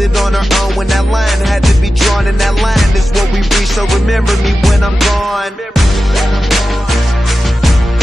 It on our own when that line had to be drawn, and that line is what we reach. So remember me when I'm gone.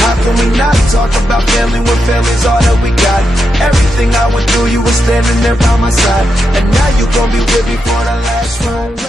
How can we not talk about family when family's all that we got? Everything I went through, you were standing there by my side, and now you gon' be with me for the last ride.